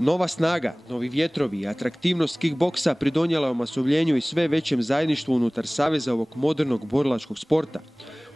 Nova snaga, novi vjetrovi i atraktivnost kickboksa pridonijela omasovljenju i sve većem zajedništvu unutar saveza ovog modernog borilačkog sporta.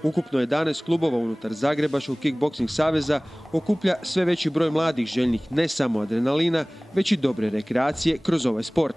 Ukupno 11 klubova unutar Zagrebaškog kickboksing saveza okuplja sve veći broj mladih željnih ne samo adrenalina, već i dobre rekreacije kroz ovaj sport.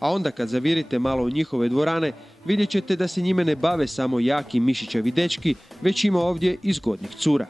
A onda kad zavirite malo u njihove dvorane, vidjet ćete da se njime ne bave samo jaki mišićevi dečki, već ima ovdje i cura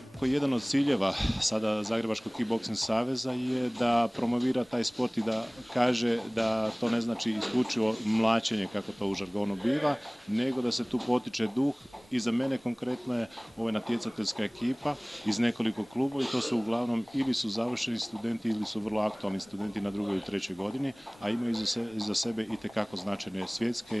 koji jedan od ciljeva sada Zagrebačkog kickboxing saveza je da promovira taj sport i da kaže da to ne znači isključivo mlačenje kako to u žargonu biva, nego da se tu potiče duh i za mene konkretno je ovo natjecateljska ekipa iz nekoliko klubova i to su uglavnom ili su završeni studenti ili su vrlo aktualni studenti na drugoj i trećoj godini, a imaju iza, sebe i tekako značajne svjetske i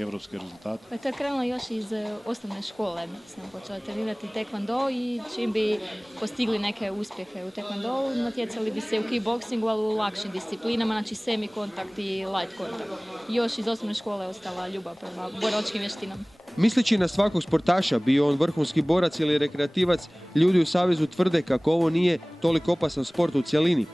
europske rezultate. Pa to je krenulo još iz e, osnovne škole, sam počela trenirati taekwondo i čim bi postigli neke uspjehe u taekwondovu, natjecali bi se u kickboxingu, ali u lakšim disciplinama, znači semi kontakt i light kontakt. Još iz osnovne škole je ostala ljubav prema boročkim vještinama. Misleći na svakog sportaša, bio on vrhunski borac ili rekreativac, ljudi u Savezu tvrde kako ovo nije toliko opasan sport u cjelini,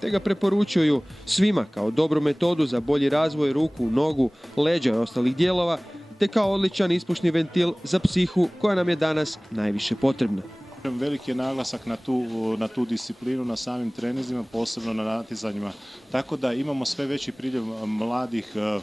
te ga preporučuju svima kao dobru metodu za bolji razvoj ruku, nogu, leđa i ostalih dijelova, te kao odličan ispušni ventil za psihu koja nam je danas najviše potrebna. Veliki naglasak na tu, na tu disciplinu, na samim trenizima, posebno na natjezanjima. Tako da imamo sve veći priljev mladih e,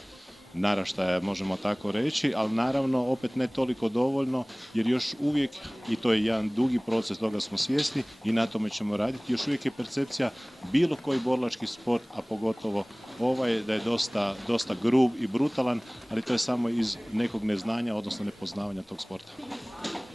naraštaja, možemo tako reći, ali naravno opet ne toliko dovoljno, jer još uvijek, i to je jedan dugi proces, toga smo svjesni i na tome ćemo raditi, još uvijek je percepcija bilo koji borlački sport, a pogotovo ovaj, da je dosta, dosta grub i brutalan, ali to je samo iz nekog neznanja, odnosno nepoznavanja tog sporta.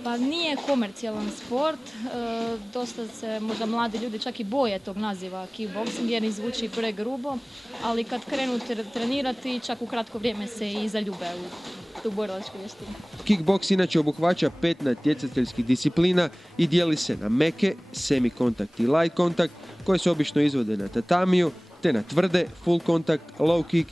Pa nije komercijalan sport, e, dosta se možda mladi ljudi čak i boje tog naziva kickboxing jer izvuči pregrubo, ali kad krenu trenirati čak u kratko vrijeme se i zaljube u tu borilačku vještinu. Kickbox inače obuhvaća pet natjecateljskih disciplina i dijeli se na meke, semi-kontakt i light kontakt koje se obično izvode na tatamiju, te na tvrde, full kontakt, low kick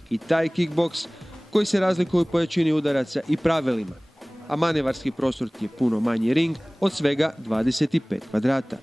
i taj kickbox koji se razlikuju po jačini udaraca i pravilima a manevarski prostor je puno manji ring od svega 25 kvadrata.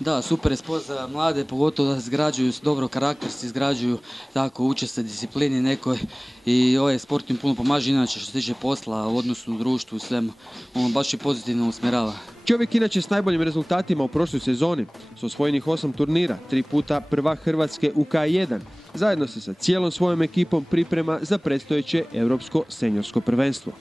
Da, super je sport za mlade, pogotovo da izgrađuju dobro karakter, se izgrađuju tako, uče se disciplini nekoj i ovaj sport im puno pomaže inače što se tiče posla, u odnosu u društvu i svemu. On baš i pozitivno usmjerava. Čovjek inače s najboljim rezultatima u prošloj sezoni, s osvojenih osam turnira, tri puta prva Hrvatske u K1, zajedno se sa cijelom svojom ekipom priprema za predstojeće europsko senjorsko prvenstvo.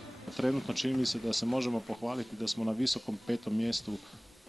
Trenutno čini mi se da se možemo pohvaliti da smo na visokom petom mjestu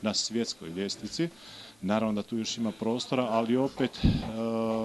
na svjetskoj ljestvici. Naravno da tu još ima prostora, ali opet e,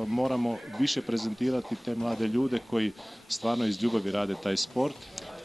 moramo više prezentirati te mlade ljude koji stvarno iz ljubavi rade taj sport.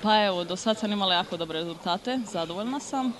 Pa evo, do sad sam imala jako dobre rezultate, zadovoljna sam.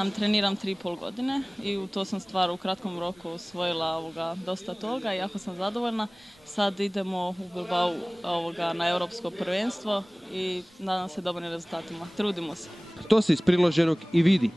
Um, treniram tri pol godine i u to sam stvar u kratkom roku osvojila ovoga, dosta toga i jako sam zadovoljna. Sad idemo u Bilbao ovoga, na europsko prvenstvo i nadam se dobrim rezultatima. Trudimo se. To se iz priloženog i vidi.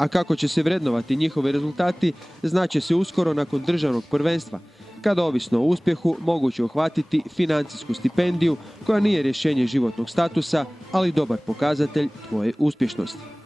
A kako će se vrednovati njihovi rezultati, znaće se uskoro nakon državnog prvenstva, kada ovisno o uspjehu moguće uhvatiti financijsku stipendiju koja nije rješenje životnog statusa, ali dobar pokazatelj tvoje uspješnosti.